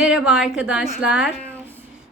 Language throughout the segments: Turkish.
Merhaba arkadaşlar.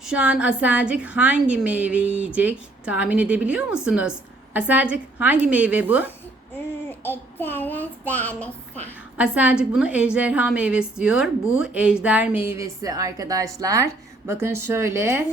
Şu an Aselcik hangi meyve yiyecek? Tahmin edebiliyor musunuz? Aselcik hangi meyve bu? Aselcik bunu ejderha meyvesi diyor. Bu ejder meyvesi arkadaşlar. Bakın şöyle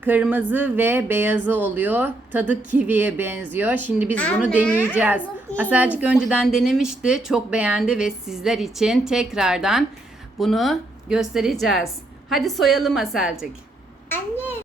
kırmızı ve beyazı oluyor. Tadı kiviye benziyor. Şimdi biz bunu deneyeceğiz. Aselcik önceden denemişti. Çok beğendi ve sizler için tekrardan bunu göstereceğiz. Hadi soyalım Aselcik. Anne.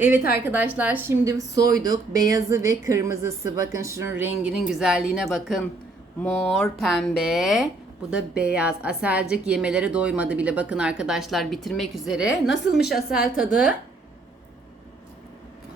Evet arkadaşlar şimdi soyduk. Beyazı ve kırmızısı. Bakın şunun renginin güzelliğine bakın. Mor, pembe. Bu da beyaz. Aselcik yemelere doymadı bile. Bakın arkadaşlar bitirmek üzere. Nasılmış Asel tadı?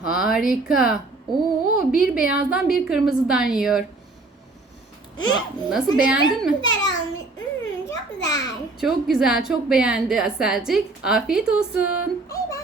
Harika. Oo, bir beyazdan bir kırmızıdan yiyor. Nasıl beğendin mi? Güzel güzel. Çok güzel, çok beğendi Aselcik. Afiyet olsun. Bay.